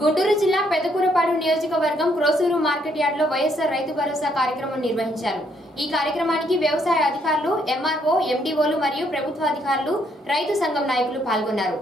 గుంటూరు జిల్లా పెదకూరపాడు నియోజకవర్గం క్రోసూరు మార్కెట్ యార్డ్లో వైఎస్ఆర్ రైతు భరోసా కార్యక్రమం నిర్వహించారు. ఈ కార్యక్రమానికి వ్యవసాయ అధికారులు ఎంఆర్ఓ ఎండీఓలు మరియు ప్రభుత్వ అధికారులు రైతు సంఘం నాయకులు పాల్గొన్నారు.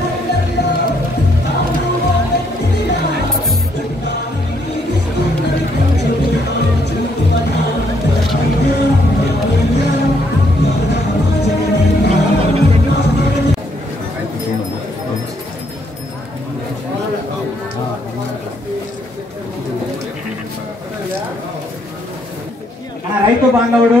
రైతు బాంధవుడు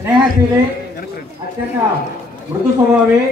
స్నేహశీలి అత్యంత మృదు స్వభావి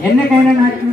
ఎన్నికైనా నాకు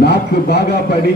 నాకు బాగా పడి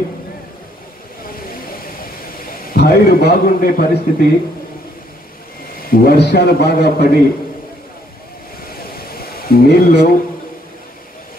పైరు బాగుండే పరిస్థితి వర్షాలు బాగా పడి నీళ్ళు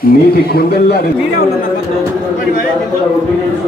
నీటి కుండల్లా ఒపీనియన్స్